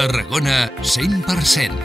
Tarragona 100%.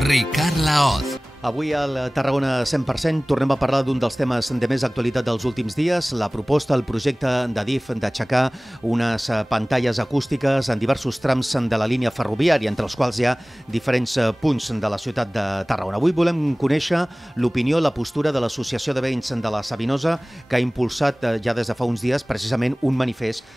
Ricard Laoz. Avui al Tarragona 100% tornem a parlar d'un dels temes de més actualitat dels últims dies, la proposta, el projecte d'Adif d'aixecar unes pantalles acústiques en diversos trams de la línia ferroviària, entre els quals hi ha diferents punts de la ciutat de Tarragona. Avui volem conèixer l'opinió, la postura de l'Associació de Veïns de la Sabinosa, que ha impulsat eh, ja des de fa uns dies precisament un manifest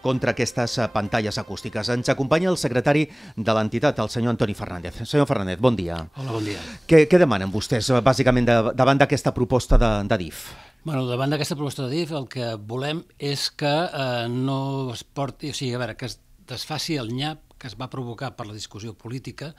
contra aquestes pantalles acústiques. Ens acompanya el secretari de l'entitat, el senyor Antoni Fernández. Senyor Fernández, bon dia. Hola, bon dia. Què, què demanen vostès, bàsicament, de, davant d'aquesta proposta de, de DIF? Bueno, davant d'aquesta proposta de DIF el que volem és que eh, no es porti... O sigui, a veure, que es desfaci el nyap que es va provocar per la discussió política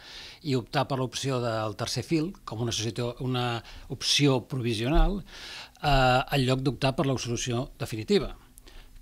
i optar per l'opció del tercer fil com una, societat, una opció provisional eh, en lloc d'optar per la solució definitiva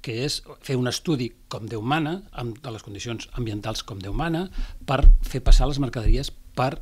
que és fer un estudi com Déu mana, amb, de les condicions ambientals com Déu mana, per fer passar les mercaderies per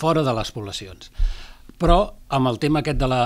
fora de les poblacions. Però amb el tema aquest de la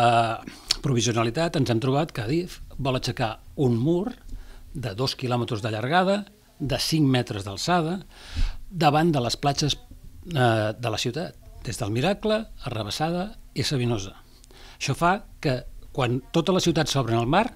provisionalitat ens hem trobat que Adif vol aixecar un mur de dos quilòmetres de llargada, de 5 metres d'alçada, davant de les platges eh, de la ciutat, des del Miracle, Arrabassada i Sabinosa. Això fa que quan tota la ciutat s'obre al mar,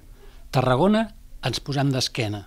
Tarragona ens posem d'esquena,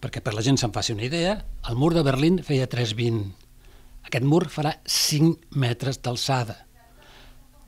perquè per la gent se'n faci una idea, el mur de Berlín feia 3,20. Aquest mur farà 5 metres d'alçada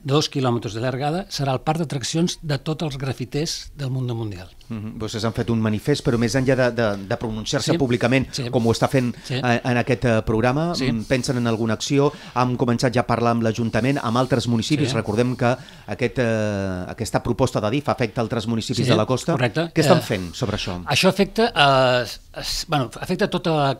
de dos quilòmetres de llargada, serà el parc d'atraccions de tots els grafiters del món mundial. Mm -hmm. Vostès han fet un manifest, però més enllà de, de, de pronunciar-se Sí. públicament, Sí. com ho està fent Sí. eh, en aquest eh, programa, Sí. mm, pensen en alguna acció, han començat ja a parlar amb l'Ajuntament, amb altres municipis, Sí. recordem que aquest, eh, aquesta proposta de DIF afecta altres municipis Sí, de la costa. correcte. Què estan Eh, fent sobre això? Això afecta, eh, es, bueno, afecta tota la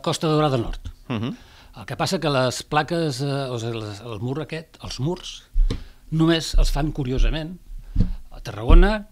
costa daurada del nord. Uh -huh. El que passa que les plaques, eh, o sigui, les- el mur aquest, els murs, només els fan curiosament a Tarragona,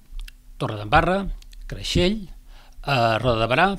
Torre d'Embarra, Creixell, eh, Roda de Barà,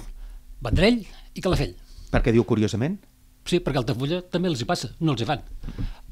Vendrell i Calafell. Per què diu curiosament? Sí, perquè a Altafulla també els hi passa, no els hi fan.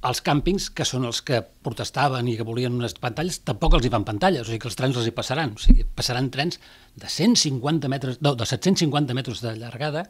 Els càmpings, que són els que protestaven i que volien unes pantalles, tampoc els hi fan pantalles, o sigui que els trens els hi passaran. O sigui, passaran trens de 150 metres, no, de 750 metres de llargada,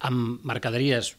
amb mercaderies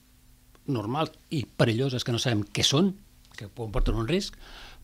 normals i perilloses que no sabem què són, que portar un risc,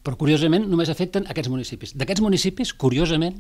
però curiosament només afecten aquests municipis. D'aquests municipis, curiosament,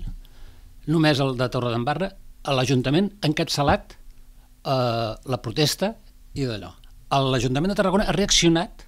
només el de Torredembarra, l'Ajuntament ha encapçalat eh, la protesta i d'allò. L'Ajuntament de Tarragona ha reaccionat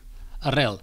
arrel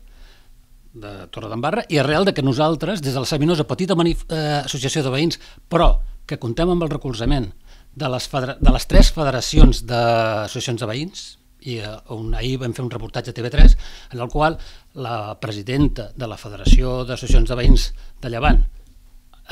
de Torredembarra i arrel de que nosaltres, des de la Sabinosa, petita manif eh, associació de veïns, però que contem amb el recolzament de les, de les tres federacions d'associacions de veïns, i eh, on ahir vam fer un reportatge a TV3 en el qual la presidenta de la Federació d'Associacions de Veïns de Llevant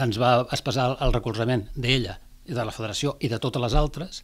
ens va expressar el recolzament d'ella i de la federació i de totes les altres,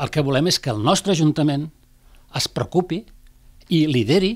el que volem és que el nostre Ajuntament es preocupi i lideri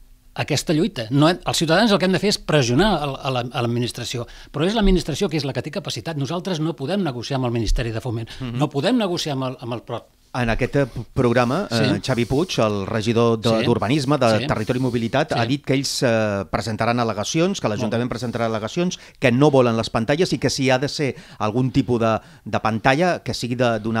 aquesta lluita. No, els ciutadans el que hem de fer és pressionar a a la- a l'administració, però és l'administració que és la que té capacitat. Nosaltres no podem negociar amb el Ministeri de Foment, no podem negociar amb el, amb el PROT. En aquest eh, programa, eh, Sí. Xavi Puig, el regidor de- Sí. d'Urbanisme, de, Sí. Territori i Mobilitat, Sí. ha dit que ells eh, presentaran al·legacions, que l'Ajuntament presentarà al·legacions, que no volen les pantalles i que si ha de ser algun tipus de, de pantalla, que sigui d'una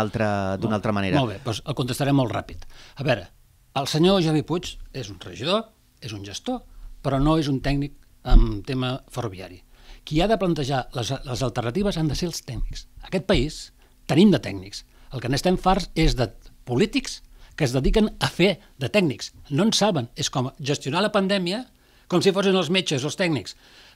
altra, altra manera. Molt bé, doncs el contestaré molt ràpid. A veure, el senyor Javi Puig és un regidor, és un gestor, però no és un tècnic en tema ferroviari. Qui ha de plantejar les, les alternatives han de ser els tècnics. Aquest país tenim de tècnics. El que n'estem farts és de polítics que es dediquen a fer de tècnics. No en saben. És com gestionar la pandèmia com si fossin els metges o els tècnics.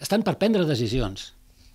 Estan per prendre decisions.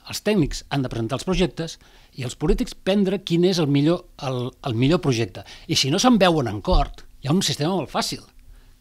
Els tècnics han de presentar els projectes i els polítics prendre quin és el millor, el, el millor projecte. I si no se'n veuen en cort, hi ha un sistema molt fàcil,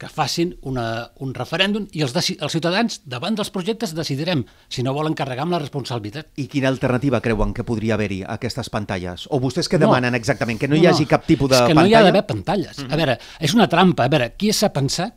que facin una, un referèndum i els, els ciutadans, davant dels projectes, decidirem si no volen carregar amb la responsabilitat. I quina alternativa creuen que podria haver-hi a aquestes pantalles? O vostès No. demanen exactament? Que no, hi hagi cap tipus de és que pantalla? no hi ha d'haver pantalles. A veure, és una trampa. A veure, qui s'ha pensat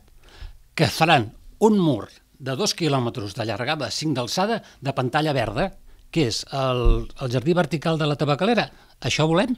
que faran un mur de dos quilòmetres de llargada, cinc d'alçada, de pantalla verda, que és el, el jardí vertical de la tabacalera? Això volem?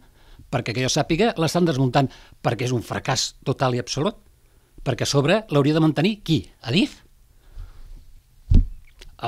Perquè que jo sàpiga, l'estan desmuntant perquè és un fracàs total i absolut. Perquè a sobre l'hauria de mantenir qui? Adif?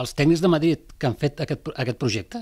Els tècnics de Madrid que han fet aquest, aquest projecte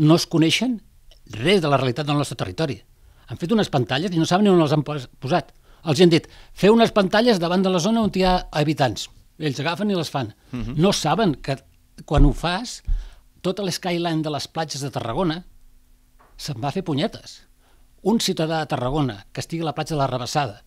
no es coneixen res de la realitat del nostre territori. Han fet unes pantalles i no saben ni on les han pos- posat. Els han dit, feu unes pantalles davant de la zona on hi ha habitants. Ells agafen i les fan. Uh -huh. No saben que quan ho fas, tota l'skyline de les platges de Tarragona se'n va fer punyetes. Un ciutadà de Tarragona que estigui a la platja de la Rebassada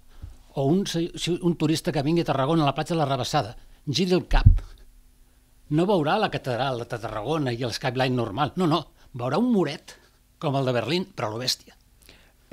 o un, un turista que vingui a Tarragona a la platja de la Rebassada, giri el cap, no veurà la catedral de Tarragona i el skyline normal, no, no, veurà un muret com el de Berlín, però lo bèstia.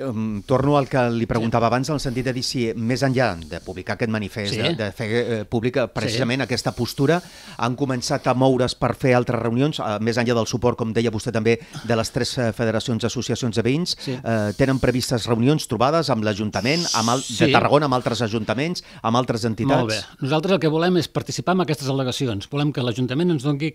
Um, torno al que li preguntava sí. abans, en el sentit de dir si més enllà de publicar aquest manifest, sí. de, de fer eh, pública precisament sí. aquesta postura, han començat a moure's per fer altres reunions, eh, més enllà del suport, com deia vostè també, de les tres eh, federacions associacions de veïns. Sí. Eh, tenen previstes reunions, trobades amb l'Ajuntament, amb el, sí. de Tarragona, amb altres ajuntaments, amb altres entitats? Molt bé. Nosaltres el que volem és participar en aquestes al·legacions. Volem que l'Ajuntament ens doni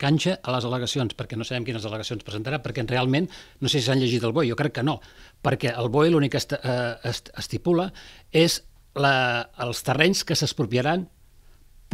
canxa a les al·legacions, perquè no sabem quines al·legacions presentarà, perquè realment no sé si s'han llegit el BOI, jo crec que no, perquè el BOE l'únic que eh, estipula és la, els terrenys que s'expropiaran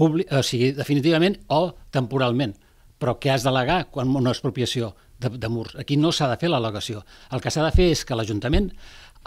o sigui, definitivament o temporalment, però què has d'al·legar quan una expropiació de, de murs? Aquí no s'ha de fer l'al·legació. El que s'ha de fer és que l'Ajuntament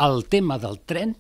el tema del tren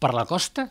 per la costa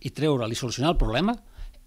i treure-li solucionar el problema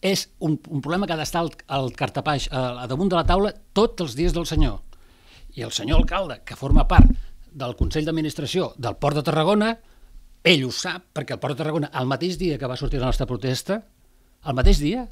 és un, un problema que ha d'estar al, al cartapaix, a, a damunt de la taula tots els dies del senyor. I el senyor alcalde, que forma part del Consell d'Administració del Port de Tarragona, ell ho sap, perquè el Port de Tarragona, el mateix dia que va sortir la nostra protesta, el mateix dia,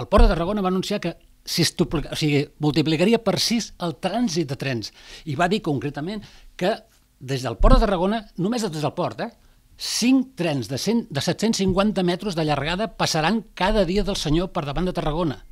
el Port de Tarragona va anunciar que si o sigui, multiplicaria per 6 el trànsit de trens. I va dir concretament que des del Port de Tarragona, només des del port, eh, 5 trens de, 100, de 750 metres de llargada passaran cada dia del senyor per davant de Tarragona,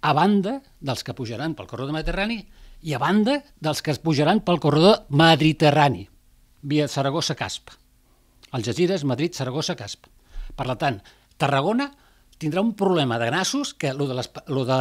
a banda dels que pujaran pel corredor mediterrani i a banda dels que es pujaran pel corredor mediterrani, via Saragossa-Casp. Algeciras, Madrid, Saragossa, Casp. Per tant, Tarragona tindrà un problema de nassos que lo de, les, lo de,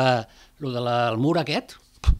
lo de la, el mur aquest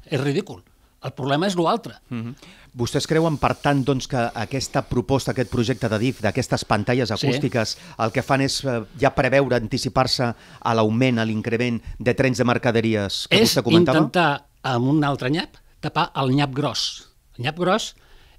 és ridícul. El problema és l'altre. Mm -hmm. Vostès creuen, per tant, doncs, que aquesta proposta, aquest projecte de DIF, d'aquestes pantalles acústiques, sí. el que fan és eh, ja preveure, anticipar-se a l'augment, a l'increment de trens de mercaderies que és vostè comentava? És intentar, amb un altre nyap, tapar el nyap gros. El nyap gros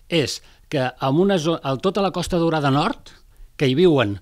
és que en una zona, a tota la Costa Dorada Nord, que hi viuen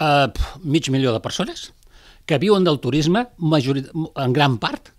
eh, mig milió de persones, que viuen del turisme en gran part,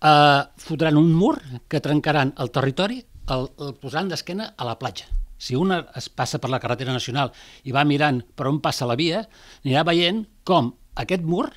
eh, fotran un mur que trencaran el territori, el, el posaran d'esquena a la platja. Si una es passa per la carretera nacional i va mirant per on passa la via, anirà veient com aquest mur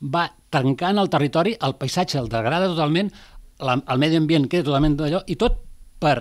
va trencant el territori, el paisatge el degrada totalment, la, el medi ambient queda totalment d'allò, i tot per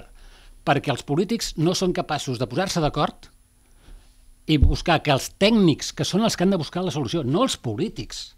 perquè els polítics no són capaços de posar-se d'acord i buscar que els tècnics, que són els que han de buscar la solució, no els polítics,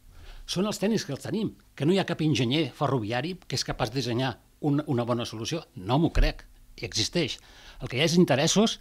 són els tècnics que els tenim, que no hi ha cap enginyer ferroviari que és capaç de dissenyar una, una bona solució. No m'ho crec, existeix. El que hi ha és interessos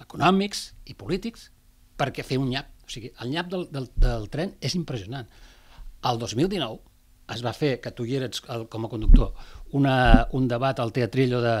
econòmics i polítics perquè fer un nyap. O sigui, el nyap del, del, del tren és impressionant. El 2019 es va fer, que tu hi eres com a conductor, una, un debat al Teatrillo de,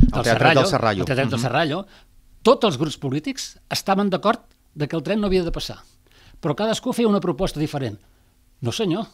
del Serrallo, del Serrallo. El Teatre del Serrallo, tots els grups polítics estaven d'acord de que el tren no havia de passar. Però cadascú feia una proposta diferent. No senyor,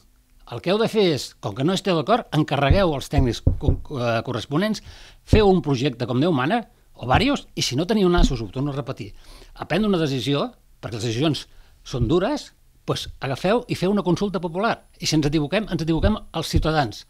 el que heu de fer és, com que no esteu d'acord, encarregueu als tècnics eh, corresponents, feu un projecte com Déu mana, o varios, i si no teniu nassos, ho torno a repetir, a prendre una decisió, perquè les decisions són dures, doncs agafeu i feu una consulta popular. I si ens equivoquem, ens equivoquem els ciutadans,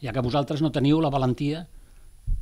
ja que vosaltres no teniu la valentia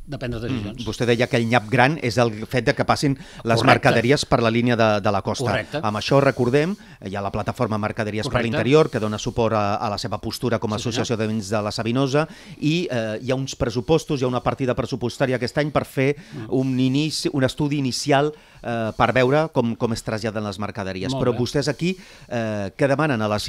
de prendre mm, decisions. Mm, vostè deia que el nyap gran és el fet de que passin les Correcte. mercaderies per la línia de, de la costa. Correcte. Amb això recordem, hi ha la plataforma Mercaderies Correcte. per l'interior que dona suport a, a la seva postura com a sí, associació de vins de la Sabinosa i eh, hi ha uns pressupostos, hi ha una partida pressupostària aquest any per fer mm. un, inici, un estudi inicial eh, per veure com, com es traslladen les mercaderies. Molt Però bé. vostès aquí eh, què demanen a les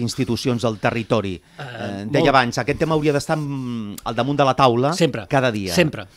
institucions del territori? Eh, eh, deia molt... abans, aquest tema hauria d'estar al damunt de la taula sempre, cada dia. Sempre,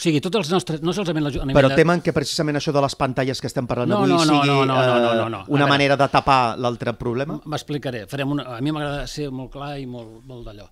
o sigui, tots els nostres... No solament la, Però temen que precisament això de les pantalles que estem parlant no, avui no, no, sigui no, no, no, no, no, no. Eh, una manera de tapar l'altre problema? M'explicaré. Farem una... A mi m'agrada ser molt clar i molt, molt d'allò.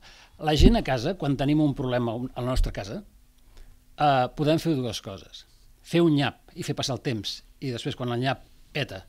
La gent a casa, quan tenim un problema a la nostra casa, eh, podem fer dues coses. Fer un nyap i fer passar el temps, i després, quan el nyap peta,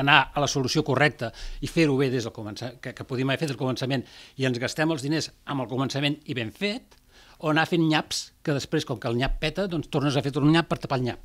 anar a la solució correcta i fer-ho bé des del començament, que, que podíem haver fet el començament i ens gastem els diners amb el començament i ben fet, o anar fent nyaps, que després, com que el nyap peta, doncs tornes a fer un nyap per tapar el nyap.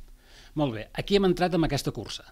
Molt bé, aquí hem entrat en aquesta cursa.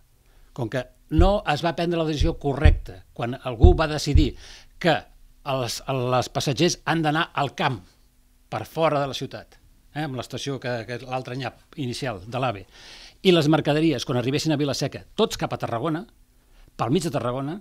com que no es va prendre la decisió correcta quan algú va decidir que els, els passatgers han d'anar al camp, per fora de la ciutat, eh, amb l'estació que, que l'altre nyap inicial de l'AVE, i les mercaderies, quan arribessin a Vilaseca, tots cap a Tarragona, pel mig de Tarragona,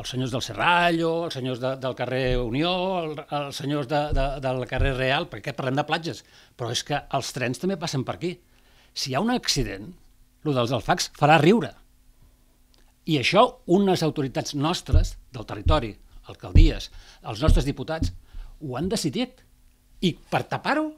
els senyors del Serrallo, els senyors de, del carrer Unió, el, els senyors de, de, del carrer Real, perquè parlem de platges, però és que els trens també passen per aquí. Si hi ha un accident, el dels alfacs farà riure. I això unes autoritats nostres del territori, alcaldies, els nostres diputats, ho han decidit. I per tapar-ho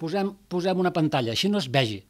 posem, posem una pantalla, així no es vegi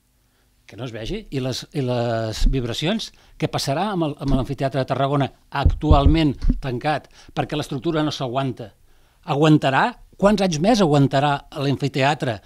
que no es vegi, i les, i les vibracions, què passarà amb l'amfiteatre de Tarragona actualment tancat perquè l'estructura no s'aguanta? Aguantarà? Quants anys més aguantarà l'amfiteatre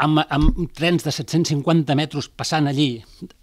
amb, amb trens de 750 metres passant allí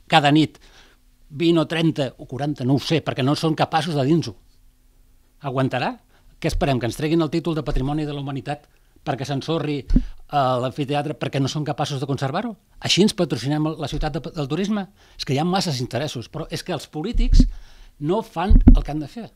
cada nit 20 o 30 o 40, no ho sé, perquè no són capaços de dins-ho. Aguantarà? Què esperem? Que ens treguin el títol de Patrimoni de la Humanitat perquè s'ensorri a l'amfiteatre perquè no són capaços de conservar-ho? Així ens patrocinem la ciutat de, del turisme? És que hi ha masses interessos, però és que els polítics no fan el que han de fer.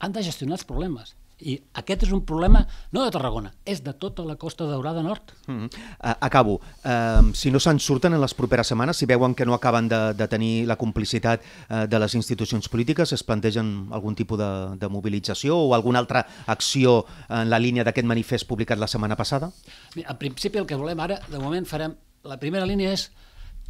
Han de gestionar els problemes. I aquest és un problema no de Tarragona, és de tota la Costa Daurada Nord. Mm -hmm. Acabo. Uh, si no se'n surten en les properes setmanes, si veuen que no acaben de, de tenir la complicitat uh, de les institucions polítiques, es plantegen algun tipus de, de mobilització o alguna altra acció en la línia d'aquest manifest publicat la setmana passada? Bé, en principi el que volem ara, de moment farem... La primera línia és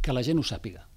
que la gent ho sàpiga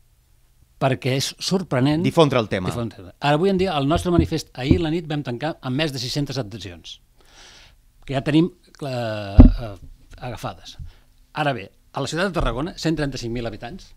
perquè és sorprenent... Difondre el tema. Difondre. Ara, avui en dia, el nostre manifest, ahir la nit vam tancar amb més de 600 adhesions, que ja tenim eh, eh, agafades. Ara bé, a la ciutat de Tarragona, 135.000 habitants,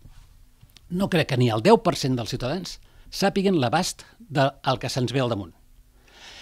no crec que ni el 10% dels ciutadans sàpiguen l'abast del que se'ns ve al damunt.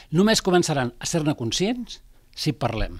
Només començaran a ser-ne conscients si parlem.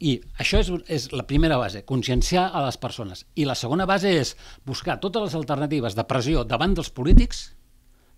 I això és, és la primera base, conscienciar a les persones. I la segona base és buscar totes les alternatives de pressió davant dels polítics,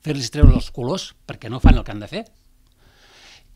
fer-los treure els colors perquè no fan el que han de fer,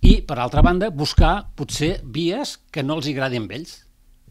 i, per altra banda, buscar potser vies que no els agradin a ells,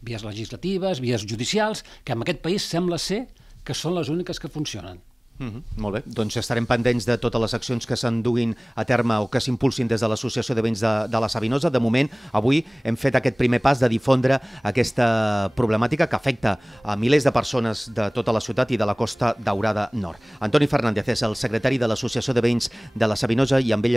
vies legislatives, vies judicials, que en aquest país sembla ser que són les úniques que funcionen. Mm -hmm. Molt bé, doncs estarem pendents de totes les accions que s'enduguin a terme o que s'impulsin des de l'Associació de Veïns de, de la Sabinosa. De moment, avui hem fet aquest primer pas de difondre aquesta problemàtica que afecta a milers de persones de tota la ciutat i de la Costa Daurada Nord. Antoni Fernández és el secretari de l'Associació de Veïns de la Sabinosa i amb ell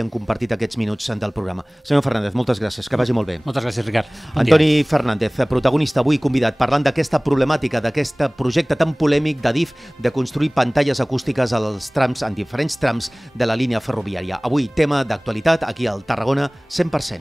hem compartit aquests minuts del programa. Senyor Fernández, moltes gràcies, que vagi molt bé. Moltes gràcies, Ricard. Bon Antoni dia. Fernández, protagonista avui convidat, parlant d'aquesta problemàtica, d'aquest projecte tan polèmic de DIF de construir pantalles acústiques elèctriques als trams, en diferents trams de la línia ferroviària. Avui, tema d'actualitat aquí al Tarragona 100%.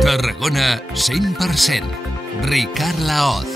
Tarragona 100%. Ricard Laoz.